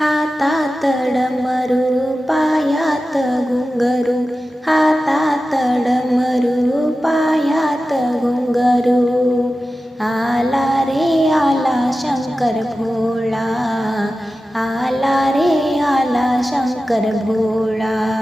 हातात डमरू पायात घुंगरू. हातात डमरू पायात घुंगरू. आला रे आला शंकर भोळा. आला रे आला शंकर भोळा.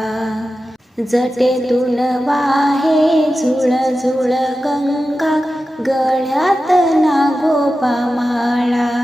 जटेतून वाहे झुळ झुळ गंगा. गळ्यात नागोबा माळा.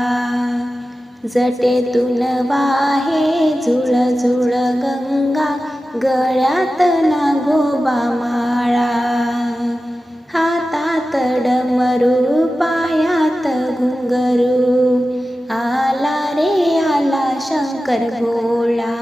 जटेतून वाहे झुळ झुळ गंगा गळ्यात नागोबा माळा. हातात डमरू पायात घुंगरू. आला रे आला शंकर भोळा.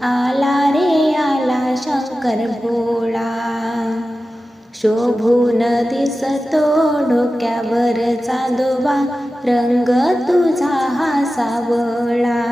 आला रे आला शंकर भोळा. शोभून दिसतो डोक्यावर चांदोबा रंग तुझा हा सावळा.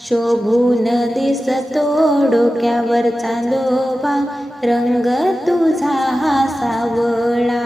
शोभून दिसतो डोक्यावर चांदोबा रंग तुझा हा सावळा.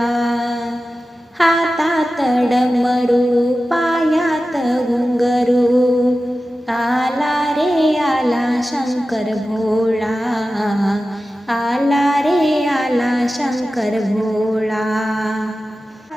हातात डमरू पायात घुंगरू आला रे आला शंकर भोळा. शंकर भोळा.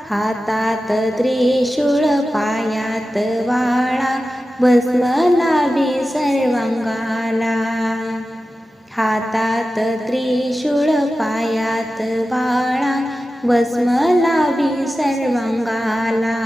हातात त्रिशूळ पायात वाळा. भस्म लावी सर्वांगाला. हातात त्रिशूळ पायात वाळा. भस्म लावी सर्वांगाला.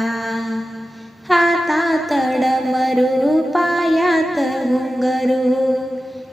हातात डमरू पायात घुंगरू.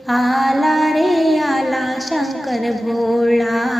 आला रे आला शंकर भोळा.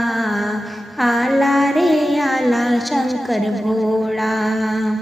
रे आला शंकर भोळा.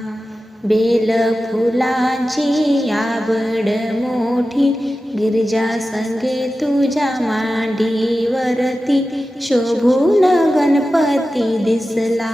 बेल फुलाची आवड मोठी गिरजा संगे तुझ्या मांडीवरती शोभून गणपती दिसला.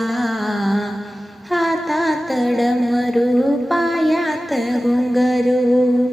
हातात डमरू पायात घुंगरू.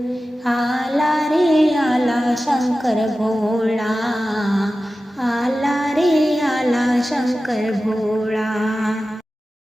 आला रे आला शंकर भोळा शंकर भोळा.